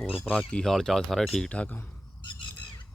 ਹੋਰ ਭਰਾ, ਕੀ ਹਾਲ ਚਾਲ ਸਾਰੇ ਠੀਕ ਠਾਕ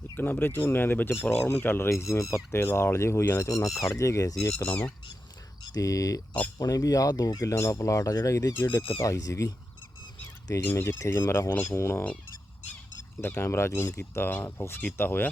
ਇੱਕ ਨਾ ਵੀਰੇ ਝੋਨਿਆਂ ਦੇ ਵਿੱਚ ਪ੍ਰੋਬਲਮ ਚੱਲ ਰਹੀ ਸੀ, ਜਿਵੇਂ ਪੱਤੇ ਲਾਲ ਜੇ ਹੋਈ ਜਾਂਦੇ, ਝੋਨਾ ਖੜ ਜੇ ਗਏ ਸੀ ਇੱਕਦਮ। ਤੇ ਆਪਣੇ ਵੀ ਆਹ 2 ਕਿੱਲਿਆਂ ਦਾ ਪਲਾਟ ਆ ਜਿਹੜਾ, ਇਹਦੇ 'ਚ ਦਿੱਕਤ ਆਈ ਸੀਗੀ। ਤੇ ਜਿਵੇਂ ਜਿੱਥੇ ਜੇ ਮੇਰਾ ਹੁਣ ਫੋਨ ਦਾ ਕੈਮਰਾ ਜ਼ੂਮ ਕੀਤਾ ਫੋਕਸ ਕੀਤਾ ਹੋਇਆ,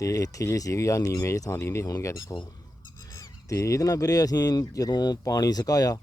ਤੇ ਇੱਥੇ ਜੇ ਸੀਗੀ ਆ ਨੀਵੇਂ ਜੇ ਥਾਂ ਦੀਂਦੇ ਹੋਣਗੇ ਦੇਖੋ। ਤੇ ਇਹਦੇ ਨਾਲ ਵੀਰੇ ਅਸੀਂ ਜਦੋਂ ਪਾਣੀ ਸੁਕਾਇਆ,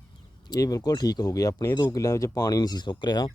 ਇਹ ਬਿਲਕੁਲ ਠੀਕ ਹੋ ਗਿਆ। ਆਪਣੇ ਇਹ 2 ਕਿੱਲਿਆਂ ਵਿੱਚ ਪਾਣੀ ਨਹੀਂ ਸੀ ਸੁੱਕ ਰਿਹਾ।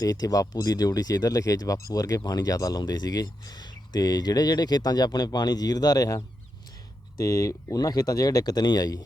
ਤੇ ਇੱਥੇ ਬਾਪੂ ਦੀ ਡਿਊਟੀ ਸੀ ਇਧਰਲੇ ਖੇਤ 'ਚ, ਬਾਪੂ ਵਰਗੇ ਪਾਣੀ ਜ਼ਿਆਦਾ ਲਾਉਂਦੇ ਸੀਗੇ। ਤੇ ਜਿਹੜੇ ਜਿਹੜੇ ਖੇਤਾਂ 'ਚ ਆਪਣੇ ਪਾਣੀ ਜੀਰਦਾ ਰਿਹਾ, ਤੇ ਉਹਨਾਂ ਖੇਤਾਂ 'ਚ ਇਹ ਦਿੱਕਤ ਨਹੀਂ ਆਈ।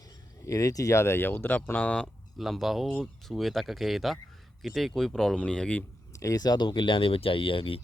ਇਹਦੇ 'ਚ ਜ਼ਿਆਦਾ ਆਈ ਆ। ਉਧਰ ਆਪਣਾ ਲੰਬਾ ਉਹ ਸੂਏ ਤੱਕ ਖੇਤ ਆ, ਕਿਤੇ ਕੋਈ ਪ੍ਰੋਬਲਮ ਨਹੀਂ ਹੈਗੀ। ਇਸ ਆ 2 ਕਿੱਲਿਆਂ ਦੇ ਵਿੱਚ ਆਈ ਹੈਗੀ।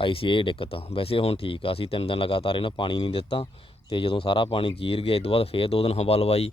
ਆਈ ਸੀ ਇਹ ਦਿੱਕਤ ਆ। ਵੈਸੇ ਹੁਣ ਠੀਕ ਆ। ਅਸੀਂ ਤਿੰਨ ਦਿਨ ਲਗਾਤਾਰ ਇਹਨਾਂ ਪਾਣੀ ਨਹੀਂ ਦਿੱਤਾ। ਤੇ ਜਦੋਂ ਸਾਰਾ ਪਾਣੀ ਜੀਰ ਗਿਆ, ਇਸ ਤੋਂ ਬਾਅਦ ਫੇਰ ਦੋ ਦਿਨ ਹਵਾ ਲਵਾਈ।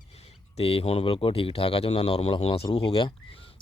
ਤੇ ਹੁਣ ਬਿਲਕੁਲ ਠੀਕ ਠਾਕ ਆ। ਝੋਨਾ ਨਾਰਮਲ ਹੋਣਾ ਸ਼ੁਰੂ ਹੋ ਗਿਆ।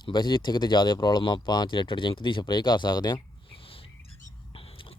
ਵੈਸੇ ਜਿੱਥੇ ਕਿਤੇ ਜ਼ਿਆਦਾ ਪ੍ਰੋਬਲਮ ਆਪਾਂ ਚਿਲੇਟਡ ਜਿੰਕ ਦੀ ਸਪਰੇਅ ਕਰ ਸਕਦੇ ਆ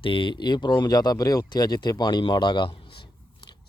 ਤੇ ਇਹ ਪ੍ਰੋਬਲਮ ਜ਼ਿਆਦਾ ਵੀਰੇ ਉੱਥੇ ਆ ਜਿੱਥੇ ਪਾਣੀ ਮਾੜਾਗਾ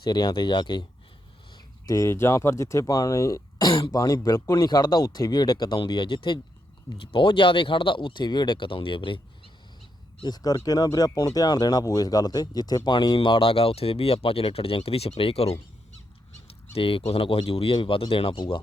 ਸਿਰਿਆਂ ਤੇ ਜਾ ਕੇ। ਤੇ ਜਾਂ ਫਿਰ ਜਿੱਥੇ ਪਾਣੀ ਪਾਣੀ ਬਿਲਕੁਲ ਨਹੀਂ ਖੜਦਾ, ਉੱਥੇ ਵੀ ਇਹ ਦਿੱਕਤ ਆਉਂਦੀ ਹੈ ਜਿੱਥੇ ਬਹੁਤ ਜ਼ਿਆਦਾ ਖੜਦਾ, ਉੱਥੇ ਵੀ ਇਹ ਦਿੱਕਤ ਆਉਂਦੀ ਹੈ ਵੀਰੇ। ਇਸ ਕਰਕੇ ਨਾ ਵੀਰੇ ਆਪਾਂ ਨੂੰ ਧਿਆਨ ਦੇਣਾ ਪਊ ਇਸ ਗੱਲ ਤੇ। ਜਿੱਥੇ ਪਾਣੀ ਮਾੜਾਗਾ ਉੱਥੇ ਵੀ ਆਪਾਂ ਚਿਲੇਟਡ ਜਿੰਕ ਦੀ ਸਪਰੇਅ ਕਰੋ। ਤੇ ਕੁਛ ਨਾ ਕੁਛ ਯੂਰੀਆ ਵੀ ਵੱਧ ਦੇਣਾ ਪਊਗਾ।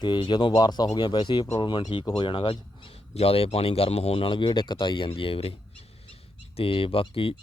ਤੇ ਜਦੋਂ ਬਾਰਸਾਂ ਹੋ ਗਈਆਂ ਵੈਸੇ ਇਹ ਪ੍ਰੋਬਲਮ ਠੀਕ ਹੋ ਜਾਣਾਗਾ ਜ਼ਿਆਦਾ ਪਾਣੀ ਗਰਮ ਹੋਣ ਨਾਲ ਵੀ ਇਹ ਦਿੱਕਤ ਆਈ ਜਾਂਦੀ ਹੈ ਵੀਰੇ। ਤੇ ਬਾਕੀ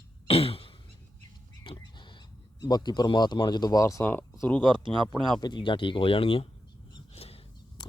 ਬਾਕੀ ਪਰਮਾਤਮਾ ਨੇ ਜਦੋਂ ਵਾਰਸ਼ਾਂ ਸ਼ੁਰੂ ਕਰਤੀਆਂ, ਆਪਣੇ ਆਪੇ ਚੀਜ਼ਾਂ ਠੀਕ ਹੋ ਜਾਣਗੀਆਂ।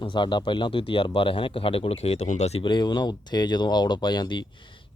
ਸਾਡਾ ਪਹਿਲਾਂ ਤੋਂ ਹੀ ਤਜਰਬਾ ਰਿਹਾ ਨਾ, ਇੱਕ ਸਾਡੇ ਕੋਲ ਖੇਤ ਹੁੰਦਾ ਸੀ ਵੀਰੇ, ਉਹ ਨਾ ਉੱਥੇ ਜਦੋਂ ਔੜ ਪਾ ਜਾਂਦੀ,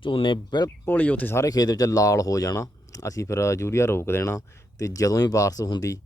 ਝੋਨੇ ਬਿਲਕੁਲ ਹੀ ਉੱਥੇ ਸਾਰੇ ਖੇਤ ਵਿੱਚ ਲਾਲ ਹੋ ਜਾਣਾ। ਅਸੀਂ ਫਿਰ ਯੂਰੀਆ ਰੋਕ ਦੇਣਾ ਤੇ ਜਦੋਂ ਹੀ ਬਾਰਸ ਹੁੰਦੀ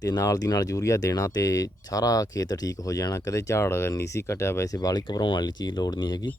ਤੇ ਨਾਲ ਦੀ ਨਾਲ ਯੂਰੀਆ ਦੇਣਾ ਤੇ ਸਾਰਾ ਖੇਤ ਠੀਕ ਹੋ ਜਾਣਾ, ਕਦੇ ਝਾੜ ਨਹੀਂ ਸੀ ਕਟਿਆ, ਵੈਸੇ ਵਾਲੀ ਘਬਰਾਉਣ ਵਾਲੀ ਚੀਜ਼ ਲੋੜ ਨਹੀਂ ਹੈਗੀ।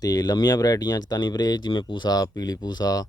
ਤੇ ਲੰਮੀਆਂ ਵੈਰਾਈਟੀਆਂ ਚ ਤਾਂ ਨਹੀਂ ਵੀਰੇ, ਜਿਵੇਂ ਪੂਸਾ, ਪੀਲੀ ਪੂਸਾ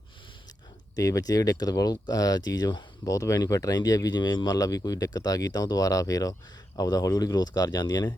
ਤੇ ਬੱਚੇ ਇਹ ਦਿੱਕਤ ਬਹੁਤ ਚੀਜ਼ ਬਹੁਤ ਬੈਨੀਫਿਟ ਰਹਿੰਦੀ ਹੈ ਵੀ ਜਿਵੇਂ ਮੰਨ ਲਾ ਵੀ ਕੋਈ ਦਿੱਕਤ ਆ ਗਈ ਤਾਂ ਉਹ ਦੁਬਾਰਾ ਫਿਰ ਆਪਦਾ ਹੌਲੀ ਹੌਲੀ ਗਰੋਥ ਕਰ ਜਾਂਦੀਆਂ ਨੇ।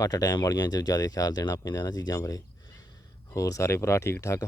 ਘੱਟ ਟਾਈਮ ਵਾਲੀਆਂ 'ਚ ਜ਼ਿਆਦਾ ਖਿਆਲ ਦੇਣਾ ਪੈਂਦਾ ਇਹਨਾਂ ਚੀਜ਼ਾਂ ਬਾਰੇ। ਹੋਰ ਸਾਰੇ ਭਰਾ ਠੀਕ ਠਾਕ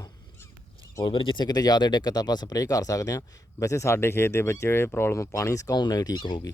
ਹੋਰ ਵੀਰੇ, ਜਿੱਥੇ ਕਿਤੇ ਜ਼ਿਆਦਾ ਦਿੱਕਤ ਆਪਾਂ ਸਪਰੇਅ ਕਰ ਸਕਦੇ ਹਾਂ। ਵੈਸੇ ਸਾਡੇ ਖੇਤ ਦੇ ਵਿੱਚ ਇਹ ਪ੍ਰੋਬਲਮ ਪਾਣੀ ਸੁਕਾਉਣ ਨਾਲ ਹੀ ਠੀਕ ਹੋ ਗਈ।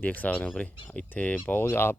ਦੇਖ ਸਕਦੇ ਹੋ ਵੀਰੇ, ਇੱਥੇ ਬਹੁਤ ਆ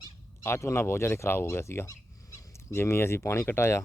ਆ ਝੋਨਾ ਬਹੁਤ ਜ਼ਿਆਦਾ ਖਰਾਬ ਹੋ ਗਿਆ ਸੀਗਾ। ਜਿਵੇਂ ਅਸੀਂ ਪਾਣੀ ਘਟਾਇਆ,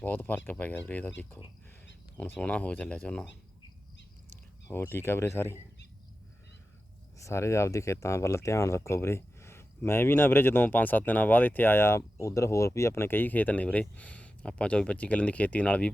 ਬਹੁਤ ਫ਼ਰਕ ਪੈ ਗਿਆ ਵੀਰੇ ਇਹਦਾ ਦੇਖੋ। ਹੁਣ ਸੋਹਣਾ ਹੋ ਚੱਲਿਆ ਝੋਨਾ। ਹੋਰ ਠੀਕ ਆ ਵੀਰੇ ਸਾਰੇ? ਸਾਰੇ ਆਪਦੇ ਖੇਤਾਂ ਵੱਲ ਧਿਆਨ ਰੱਖੋ ਵੀਰੇ। ਮੈਂ ਵੀ ਨਾ ਵੀਰੇ, ਜਦੋਂ 5-7 ਦਿਨਾਂ ਬਾਅਦ ਇੱਥੇ ਆਇਆ, ਉਧਰ ਹੋਰ ਵੀ ਆਪਣੇ ਕਈ ਖੇਤ ਨੇ ਵੀਰੇ। ਆਪਾਂ 24-25 ਕਿੱਲੇ ਦੀ ਖੇਤੀ ਨਾਲ ਵੀ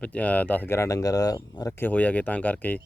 10-11 ਡੰਗਰ ਰੱਖੇ ਹੋਏ ਹੈਗੇ, ਤਾਂ ਕਰਕੇ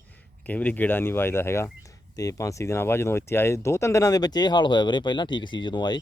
ਕਈ ਵਾਰੀ ਗੇੜਾ ਨਹੀਂ ਵੱਜਦਾ ਹੈਗਾ। ਤੇ 5-6 ਦਿਨਾਂ ਬਾਅਦ ਜਦੋਂ ਇੱਥੇ ਆਏ, ਦੋ ਤਿੰਨ ਦਿਨਾਂ ਦੇ ਵਿੱਚ ਇਹ ਹਾਲ ਹੋਇਆ ਵੀਰੇ, ਪਹਿਲਾਂ ਠੀਕ ਸੀ ਜਦੋਂ ਆਏ।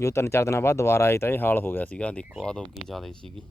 ਜੋ ਤਿੰਨ ਚਾਰ ਦਿਨਾਂ ਬਾਅਦ ਦੁਬਾਰਾ ਆਏ ਤਾਂ ਇਹ ਹਾਲ ਹੋ ਗਿਆ ਸੀਗਾ। ਦੇਖੋ ਆ ਦੋਗੀ ਜ਼ਿਆਦਾ ਹੀ ਸੀਗੀ।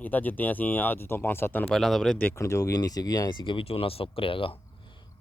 ਇਹ ਤਾਂ ਜਿੱਦਾਂ ਅਸੀਂ ਅੱਜ ਤੋਂ 5-7 ਦਿਨ ਪਹਿਲਾਂ ਤਾਂ ਵੀਰੇ ਦੇਖਣ ਯੋਗ ਹੀ ਨਹੀਂ ਸੀਗੀ। ਐ ਸੀਗੇ ਵੀ ਝੋਨਾ ਸੁੱਕ ਰਿਹਾਗਾ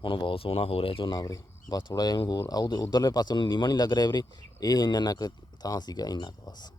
ਹੁਣ ਬਹੁਤ ਸੋਹਣਾ ਹੋ ਰਿਹਾ ਝੋਨਾ ਵੀਰੇ। ਬਸ ਥੋੜਾ ਜਿਹਾ ਇਹਨੂੰ ਹੋਰ ਉਹਦੇ ਉਧਰਲੇ ਪਾਸੇ ਨੂੰ ਨੀਵਾਂ ਨਹੀਂ ਲੱਗ ਰਿਹਾ ਵੀਰੇ। ਇਹ ਇੰਨਾ ਨਾ ਕੁ ਤਾਂ ਸੀਗਾ, ਇੰਨਾ ਕੁ ਬਸ।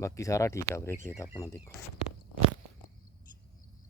ਬਾਕੀ ਸਾਰਾ ਠੀਕ ਆ ਵੀਰੇ ਖੇਤ ਆਪਣਾ ਦੇਖੋ।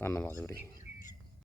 ਧੰਨਵਾਦ ਵੀਰੇ।